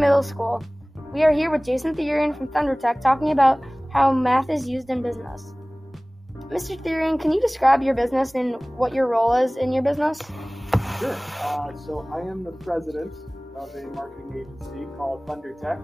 Middle School. We are here with Jason Therrien from ThunderTech talking about how math is used in business. Mr. Therrien, can you describe your business and what your role is in your business? Sure. Uh, so I am the president of a marketing agency called ThunderTech,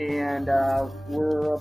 and uh, we're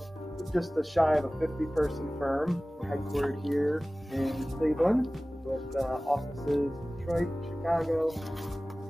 just a shy of a 50-person firm. We're headquartered here in Cleveland with uh, offices in Detroit, Chicago,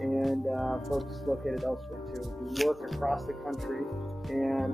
and uh, folks located elsewhere too. We work across the country, and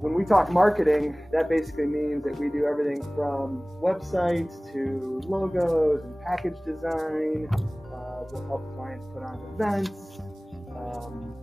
when we talk marketing, that basically means that we do everything from websites to logos and package design. Uh, we'll help clients put on events. Um,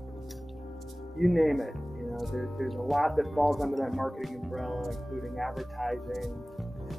you name it. You know, there, there's a lot that falls under that marketing umbrella, including advertising,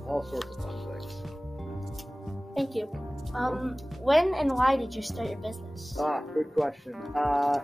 all sorts of things. Thank you. Um, when and why did you start your business? Ah, good question. Uh,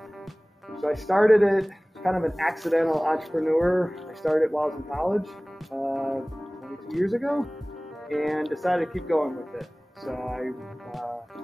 so I started it kind of an accidental entrepreneur. I started it while I was in college, uh, 22 years ago, and decided to keep going with it. So I uh,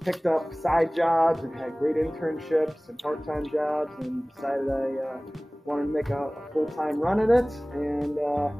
picked up side jobs and had great internships and part-time jobs, and decided I uh, wanted to make a, a full-time run at it. And uh,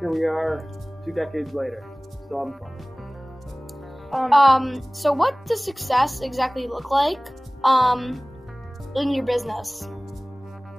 here we are, two decades later, still having fun. Um, um, so what does success exactly look like um, in your business?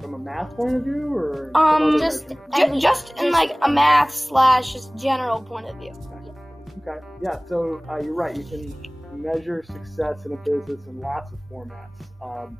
From a math point of view, or um, just ju- just in like a math slash just general point of view. Okay. okay. Yeah. So uh, you're right. You can measure success in a business in lots of formats. Um,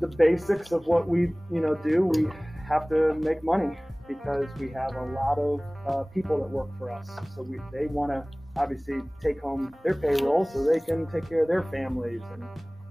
the basics of what we you know do, we have to make money because we have a lot of uh, people that work for us. So we, they want to obviously take home their payroll so they can take care of their families and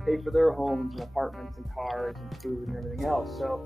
pay for their homes and apartments and cars and food and everything else. So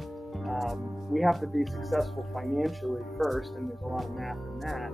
um, we have to be successful financially first, and there's a lot of math in that.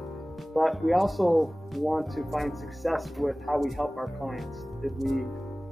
But we also want to find success with how we help our clients. Did we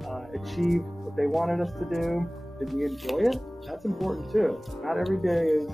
uh, achieve what they wanted us to do? Did we enjoy it? That's important too. Not every day is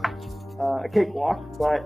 uh, a cakewalk, but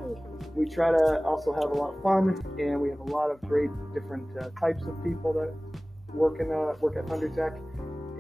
we try to also have a lot of fun, and we have a lot of great different uh, types of people that work in uh, work at ThunderTech,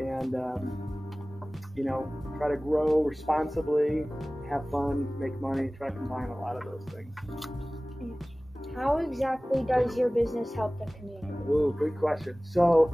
and um, you know try to grow responsibly, have fun, make money, try to combine a lot of those things. How exactly does your business help the community? Ooh, good question. So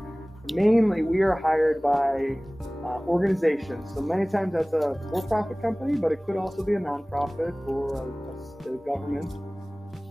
mainly we are hired by uh, organizations. So many times that's a for-profit company, but it could also be a nonprofit or a, a, a government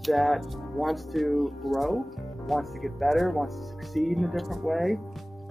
that wants to grow, wants to get better, wants to succeed in a different way,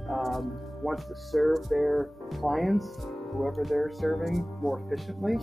um, wants to serve their clients, whoever they're serving, more efficiently,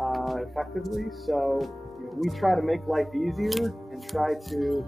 uh, effectively. So you know, we try to make life easier and try to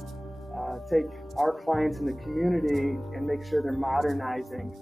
uh, take our clients in the community and make sure they're modernizing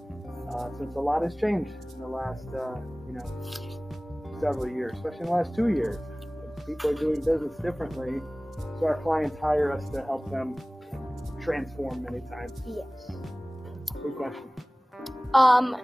uh, since a lot has changed in the last uh, you know several years, especially in the last two years. People are doing business differently, so our clients hire us to help them transform many times. Yes. Good question. Um,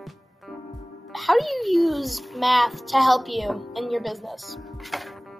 how do you use math to help you in your business?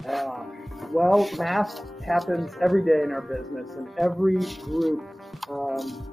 Uh, well, math happens every day in our business, and every group um,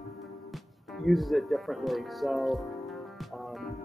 uses it differently. So, um,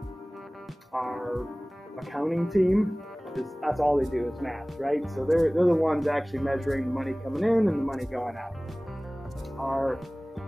our accounting team is that's all they do is math, right? So they're they're the ones actually measuring the money coming in and the money going out. Our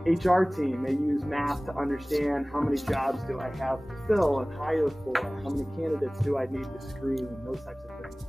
HR team they use math to understand how many jobs do I have to fill and hire for, how many candidates do I need to screen, those types of things.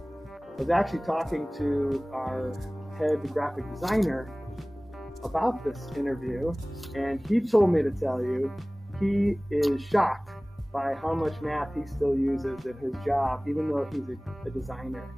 I was actually talking to our head graphic designer about this interview, and he told me to tell you he is shocked by how much math he still uses in his job, even though he's a, a designer.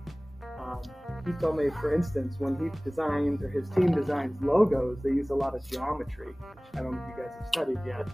Um, he told me, for instance, when he designs or his team designs logos, they use a lot of geometry, which I don't know if you guys have studied yet,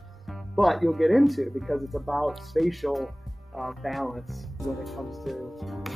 but you'll get into because it's about spatial uh, balance when it comes to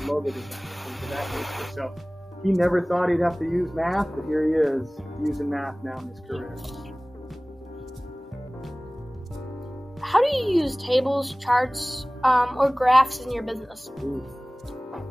logo design things of that nature. So he never thought he'd have to use math, but here he is using math now in his career. How do you use tables, charts, um, or graphs in your business?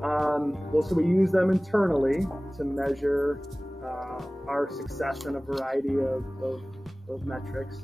Um, well, so we use them internally to measure uh, our success in a variety of, of, of metrics.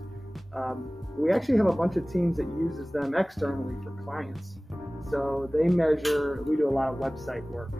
Um, we actually have a bunch of teams that uses them externally for clients. So they measure. We do a lot of website work.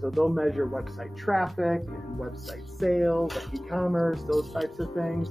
So they'll measure website traffic and website sales, like e-commerce, those types of things.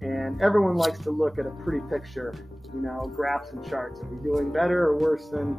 And everyone likes to look at a pretty picture, you know, graphs and charts. Are we doing better or worse than,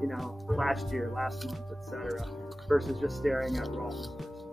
you know, last year, last month, etc., versus just staring at raw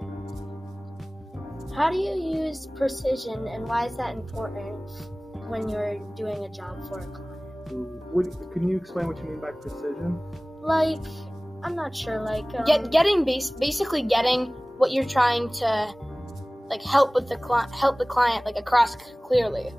numbers. How do you use precision and why is that important when you're doing a job for a client? Ooh, What, can you explain what you mean by precision? Like, I'm not sure, like, um, Get getting base basically getting what you're trying to like help with the client help the client like across c- clearly.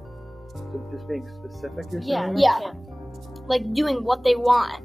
So just being specific, you're yeah, saying? Yeah. Like doing what they want.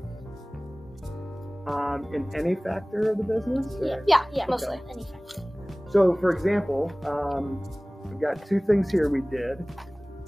Um, in any factor of the business? or- Yeah. Yeah, Yeah. mostly. Any factor. So, for example, um, we've got two things here we did.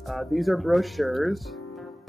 Uh, these are brochures.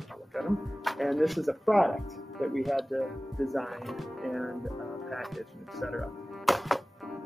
Look at them. And this is a product that we had to design and uh, package and etc.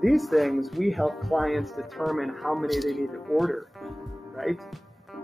These things we help clients determine how many they need to order, right?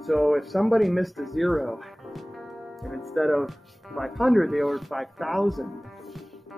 So if somebody missed a zero and instead of 500 they ordered 5,000,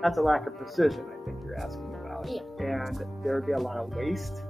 that's a lack of precision. I think you're asking about, Yeah. and there would be a lot of waste.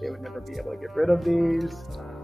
They would never be able to get rid of these. The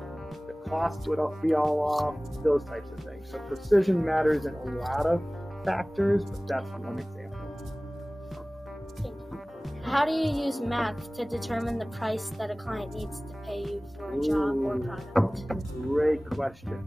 cost would all- be all off. Those types of things. So precision matters in a lot of factors, but that's one example. How do you use math to determine the price that a client needs to pay you for a job or product? Great question.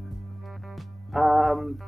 Um,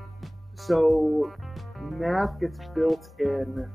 so math gets built in,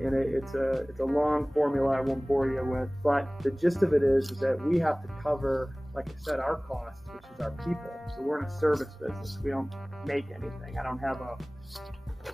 and it, it's a it's a long formula I won't bore you with. But the gist of it is, is that we have to cover, like I said, our costs, which is our people. So we're in a service business. We don't make anything. I don't have a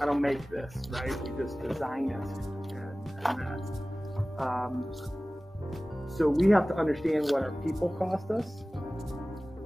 I don't make this, right? We just design it, and, and that. Um, so we have to understand what our people cost us,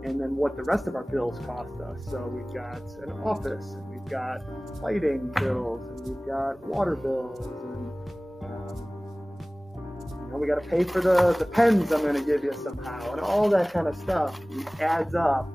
and then what the rest of our bills cost us. So we've got an office, and we've got lighting bills, and we've got water bills, and know we got to pay for the the pens I'm going to give you somehow, and all that kind of stuff adds up.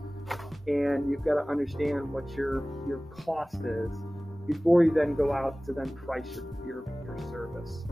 And you've got to understand what your your cost is before you then go out to then price your your, your service.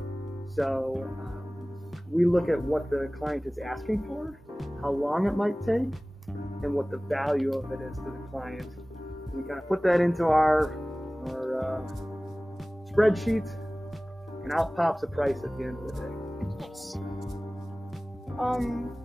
So um, we look at what the client is asking for, how long it might take, and what the value of it is to the client. We kind of put that into our our uh, spreadsheet, and out pops a price at the end of the day. Nice. Um,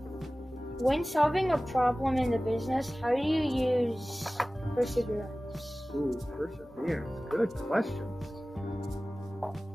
when solving a problem in the business, how do you use perseverance? Ooh, perseverance. Good questions.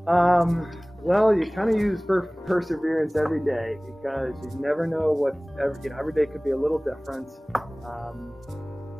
Um, well, you kind of use per- perseverance every day because you never know what every, you know. Every day could be a little different. Um,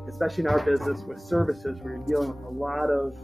especially in our business with services, where you're dealing with a lot of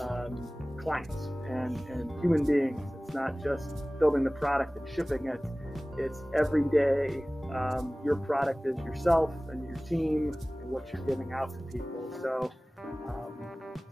um, clients and, and human beings. It's not just building the product and shipping it. It's every day. Um, your product is yourself and your team and what you're giving out to people. So um,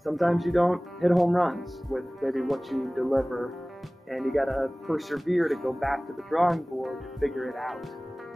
sometimes you don't hit home runs with maybe what you deliver, and you got to persevere to go back to the drawing board to figure it out.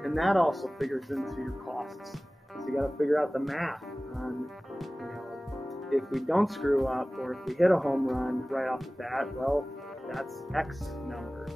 And that also figures into your costs. So you got to figure out the math on, if we don't screw up or if we hit a home run right off the bat, well, that's X numbers.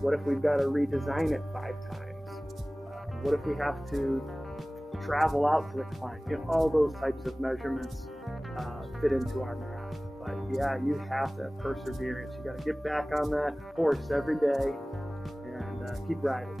What if we've got to redesign it five times? Uh, what if we have to travel out to the client? You know, all those types of measurements uh, fit into our math. But yeah, you have to perseverance. You got to get back on that horse every day and uh, keep riding.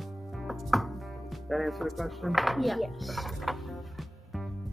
That answer the question? Yeah. Yes.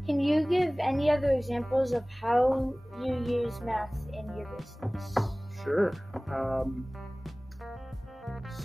Can you give any other examples of how you use math in your business? Sure. Um,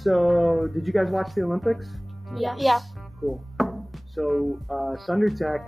so, did you guys watch the Olympics? Yes. Yeah. Cool. So, uh, ThunderTech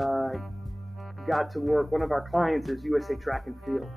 uh, got to work. One of our clients is USA Track and Field.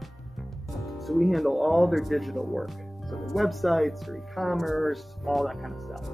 So we handle all their digital work, so their websites, their e-commerce, all that kind of stuff.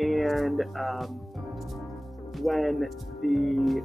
And um, when the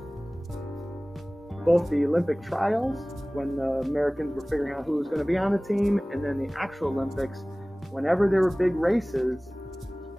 both the Olympic trials, when the Americans were figuring out who was going to be on the team, and then the actual Olympics, whenever there were big races,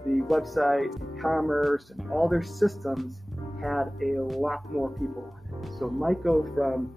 the website, e-commerce, and all their systems had a lot more people on it. So it might go from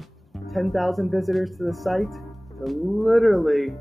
10,000 visitors to the site to literally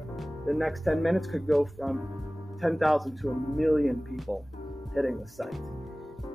the next 10 minutes could go from 10,000 to a million people hitting the site.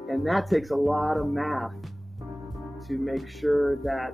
And that takes a lot of math to make sure that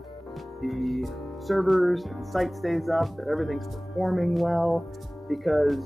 the servers and the site stays up, that everything's performing well, because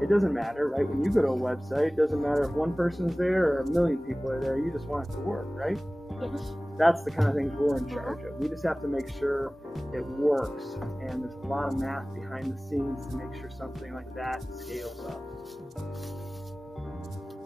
it doesn't matter, right? When you go to a website, it doesn't matter if one person's there or a million people are there, you just want it to work, right? Yes. That's the kind of things we're in charge of. We just have to make sure it works, and there's a lot of math behind the scenes to make sure something like that scales up.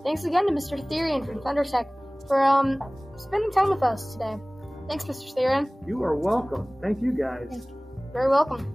Thanks again to Mr. Therrien from ThunderTech for um spending time with us today. Thanks, Mr. Therrien. You are welcome. Thank you guys. Very welcome.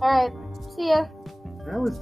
All right. See ya. That was